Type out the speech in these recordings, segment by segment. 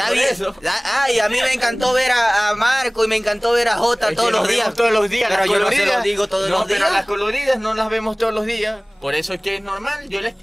Está bien. eso. Ay, a mí me encantó ver a, a Marco y me encantó ver a Jota todos los días. todos los días. Pero las yo no se coloridas- lo digo todos no, los días. pero las coloridas no las vemos todos los días. Por eso es que es normal. Yo le,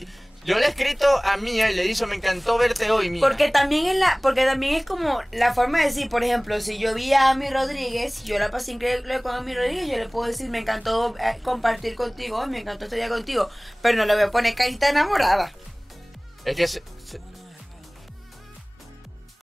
yo le he escrito a Mía y le he dicho, me encantó verte hoy, Mía. Porque también es la, porque también es como la forma de decir, por ejemplo, si yo vi a Ami Rodríguez, yo la pasé increíble con Ami Rodríguez, yo le puedo decir, me encantó eh, compartir contigo, me encantó este día contigo, pero no le voy a poner carita enamorada. Es que se-